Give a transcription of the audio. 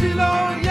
below.